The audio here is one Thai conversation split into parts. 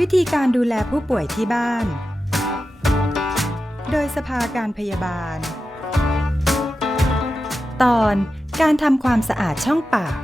วิธีการดูแลผู้ป่วยที่บ้าน โดยสภาการพยาบาล ตอนการทำความสะอาดช่องปาก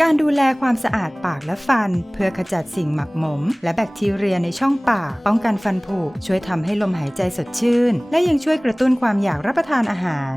การดูแลความสะอาดปากและฟัน เพื่อขจัดสิ่งหมักหมม และแบคทีเรียในช่องปาก ป้องกันฟันผุช่วยทำให้ลมหายใจสดชื่น และยังช่วยกระตุ้นความอยากรับประทานอาหาร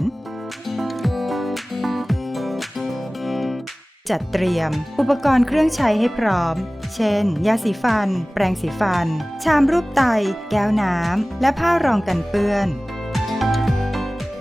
จัดเตรียม อุปกรณ์เครื่องใช้ให้พร้อม เช่น ยาสีฟัน แปรงสีฟัน ชามรูปไต แก้วน้ำ และผ้ารองกันเปื้อน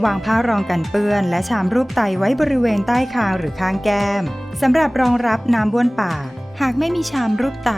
วางผ้ารองกันเปื้อน และชามรูปไตไว้บริเวณใต้คางหรือข้างแก้มสำหรับรองรับน้ำบ้วนปาก หากไม่มีชามรูปไต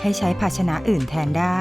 ให้ใช้ภาชนะอื่นแทนได้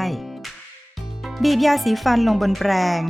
บีบยาสีฟันลงบนแปรง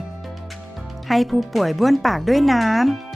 ให้ผู้ป่วยบ้วนปากด้วยน้ำ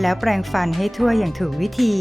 แล้วแปรงฟันให้ทั่วอย่างถูกวิธี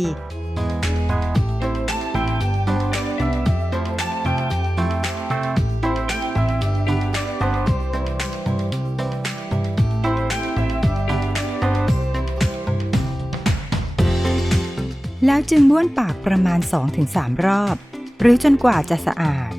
แล้วจึงบ้วนปากประมาณ 2-3 รอบ หรือจนกว่าจะสะอาด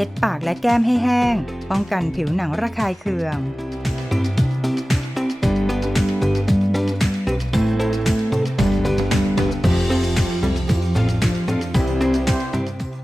ช็ดปากและแก้มให้แห้ง ป้องกันผิวหนังระคายเคือง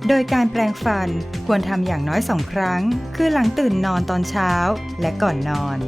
โดยการแปรงฟันควรทำอย่างน้อยสองครั้ง คือหลังตื่นนอนตอนเช้าและก่อนนอน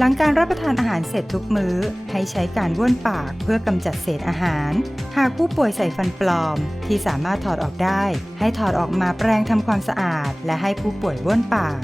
หลังการรับประทานอาหารเสร็จทุกมื้อ ให้ใช้การบ้วนปากเพื่อกำจัดเศษอาหาร หากผู้ป่วยใส่ฟันปลอม ที่สามารถถอดออกได้ ให้ถอดออกมาแปรงทำความสะอาด และให้ผู้ป่วยบ้วนปาก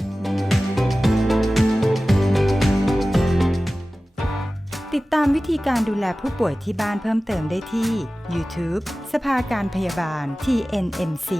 ติดตามวิธีการดูแลผู้ป่วยที่บ้านเพิ่มเติมได้ที่ YouTube สภาการพยาบาล TNMC